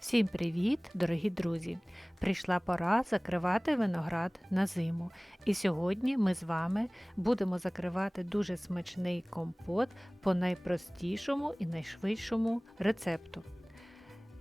Всім привіт, дорогі друзі! Прийшла пора закривати виноград на зиму. І сьогодні ми з вами будемо закривати дуже смачний компот по найпростішому і найшвидшому рецепту.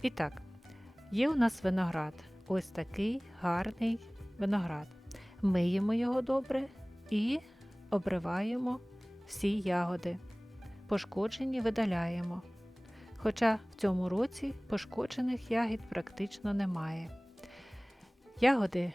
І так, є у нас виноград. Ось такий гарний виноград. Миємо його добре і обриваємо всі ягоди. Пошкоджені видаляємо. Хоча в цьому році пошкоджених ягід практично немає. Ягоди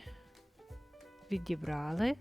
відібрали.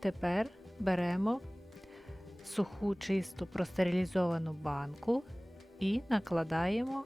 Тепер беремо суху чисту простерилізовану банку і накладаємо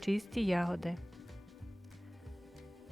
чисті ягоди.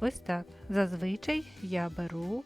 Ось так. Зазвичай я беру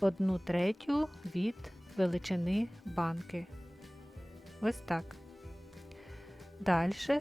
одну третю від величини банки. Ось так. Далі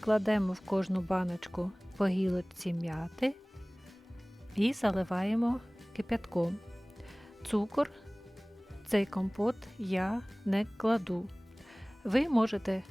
кладемо в кожну баночку по гілочці м'яти і заливаємо кип'ятком. Цукор, цей компот я не кладу. Ви можете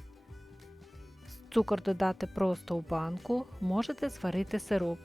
цукор додати просто в банку, можете зварити сироп.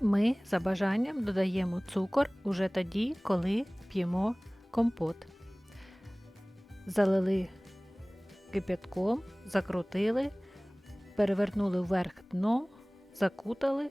Ми за бажанням додаємо цукор уже тоді, коли п'ємо компот. Залили кип'ятком, закрутили, перевернули вверх дном, закутали.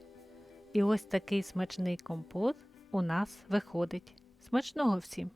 І ось такий смачний компот у нас виходить. Смачного всім!